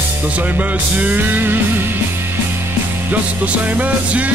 same as you, just the same as you,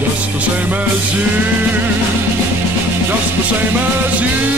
just the same as you, just the same as you.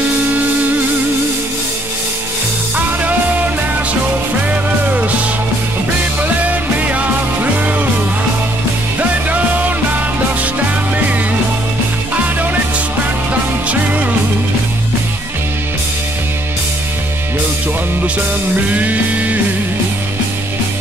Well, to understand me,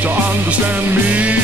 to understand me.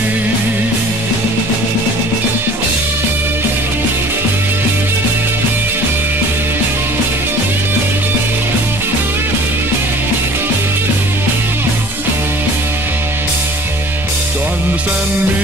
To understand me,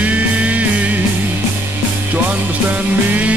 to understand me.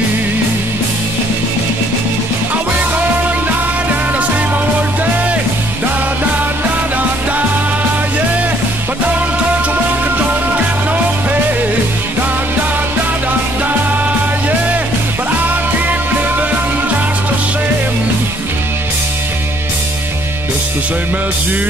Just the same as you,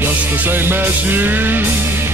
just the same as you.